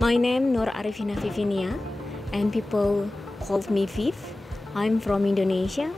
My name Nur Arifina Vivinia, and people call me Viv. I'm from Indonesia.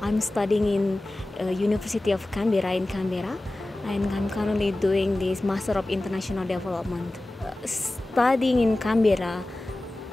I'm studying in uh, University of Canberra in Canberra, and I'm currently doing this Master of International Development. Uh, studying in Canberra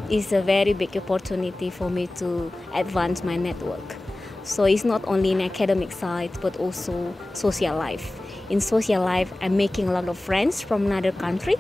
is a very big opportunity for me to advance my network. So it's not only in academic side, but also social life. In social life, I'm making a lot of friends from another country.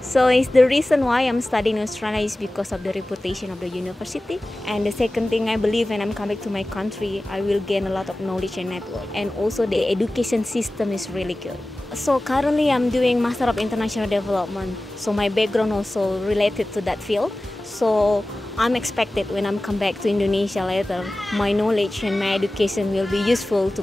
So it's the reason why I'm studying in Australia is because of the reputation of the university. And the second thing I believe when I'm coming to my country, I will gain a lot of knowledge and network. And also the education system is really good. So currently I'm doing Master of International Development. So my background also related to that field. So I'm expected when I'm come back to Indonesia later, my knowledge and my education will be useful to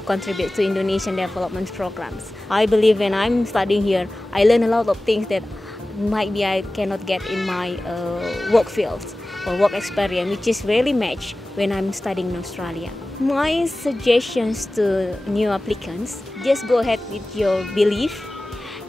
contribute to Indonesian development programs. I believe when I'm studying here, I learn a lot of things that might be I cannot get in my uh, work field or work experience, which is really match when I'm studying in Australia. My suggestions to new applicants, just go ahead with your belief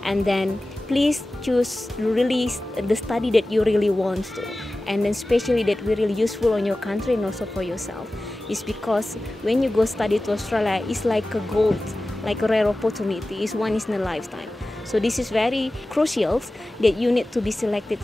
and then please choose really the study that you really want to. And especially that will really useful on your country and also for yourself. Is because when you go study to australia it's like a gold like a rare opportunity. It's one in a lifetime. So this is very crucial that you need to be selected.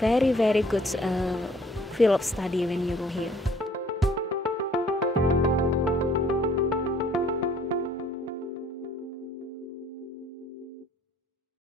Very very good uh, field of study when you go here